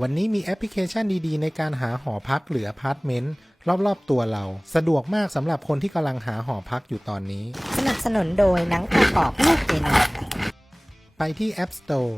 วันนี้มีแอปพลิเคชันดีๆ ในการหาหอพักหรืออพาร์ตเมนต์รอบๆ ตัวเรา สะดวกมากสำหรับคนที่กำลังหาหอพักอยู่ตอนนี้ สนับสนุนโดยหนังประกอบลูกเจนไปที่ App Store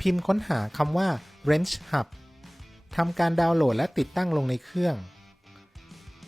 พิมพ์ค้นหาคำว่า Range Hub ทำการดาวน์โหลดและติดตั้งลงในเครื่อง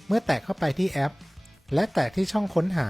เมื่อแตะเข้าไปที่แอป และแตะที่ช่องค้นหา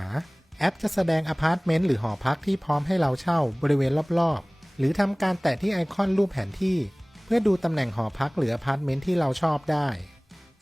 แอปจะแสดงอพาร์ตเมนต์หรือหอพักที่พร้อมให้เราเช่าบริเวณรอบๆ หรือทำการแตะที่ไอคอนรูปแผนที่เพื่อดูตำแหน่งหอพักหรืออพาร์ตเมนต์ที่เราชอบได้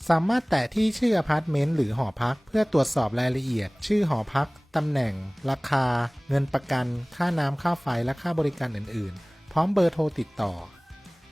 สามารถแตะที่ชื่ออพาร์ตเมนต์หรือหอพัก เพื่อตรวจสอบรายละเอียด ชื่อหอพักตำแหน่ง ราคา เงินประกัน ค่าน้ำค่าไฟและค่าบริการอื่น ๆ พร้อมเบอร์โทรติดต่อ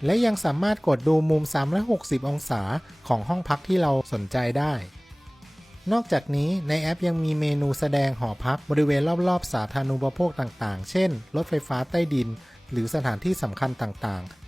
และยังสามารถกดดูมุม 360 องศาของห้องพักที่เราสนใจได้นอกจากนี้ในแอปยังมีเมนูแสดงหอพักบริเวณรอบ ๆ สาธารณูปโภคต่างๆ เช่น รถไฟฟ้าใต้ดิน หรือสถานที่สำคัญต่างๆ